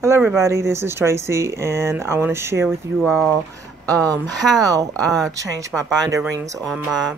Hello everybody, this is Tracy and I want to share with you all um, how I changed my binder rings on my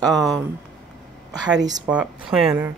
um, Heidi Swapp planner.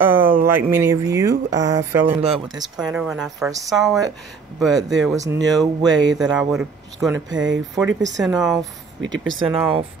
Uh, like many of you, I fell in love with this planner when I first saw it, but there was no way that I would have going to pay 40% off, 50% off,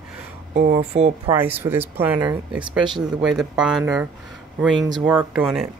or full price for this planner, especially the way the binder rings worked on it.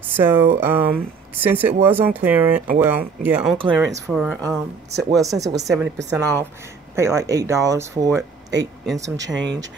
So, um, since it was on clearance, well, yeah, on clearance for, um, well, since it was 70% off, paid like $8 for it, 8 and some change.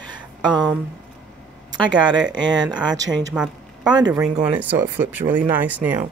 Um, I got it and I changed my binder ring on it so it flips really nice now.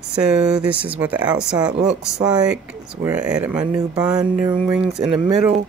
So this is what the outside looks like. It's where I added my new binder rings in the middle.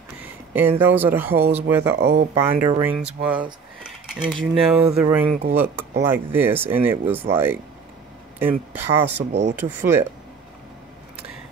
And those are the holes where the old binder rings was. And as you know, the ring looked like this. And it was like impossible to flip.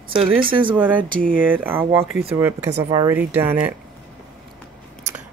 So this is what I did. I'll walk you through it because I've already done it.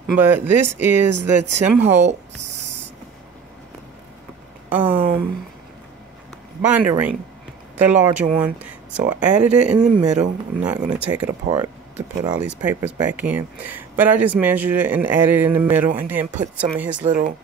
But this is the Tim Holtz um, binder ring, the larger one. So I added it in the middle. I'm not going to take it apart to put all these papers back in. But I just measured it and added in the middle and then put some of his little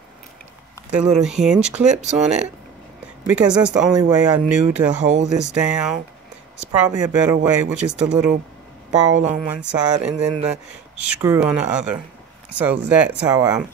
the little hinge clips on it because that's the only way I knew to hold this down. It's probably a better way, which is the little ball on one side and then the screw on the other. So that's how I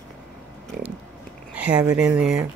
have it in there.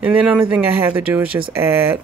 And then the only thing I have to do is just add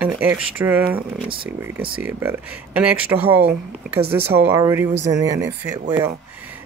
an extra, let me see where you can see it better, an extra hole because this hole already was in there and it fit well.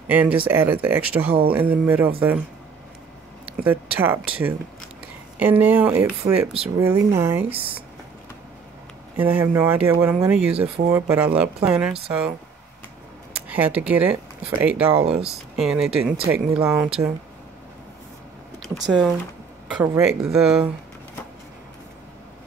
And just added the extra hole in the middle of the the top two. And now it flips really nice. And I have no idea what I'm going to use it for, but I love planners, so had to get it for $8. And it didn't take me long to, to correct the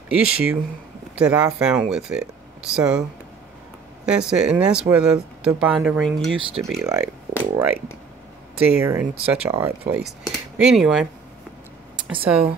issue that I found with it. So that's it. And that's where the, the binder ring used to be, like right there in such an odd place. Anyway, so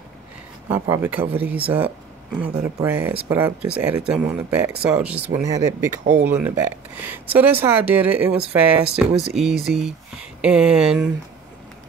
I'll probably cover these up, my little brads, but I've just added them on the back so I just wouldn't have that big hole in the back. So that's how I did it. It was fast, it was easy, and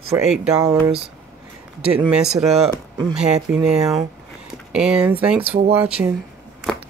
for $8, didn't mess it up. I'm happy now. And thanks for watching.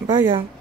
Bye, y'all.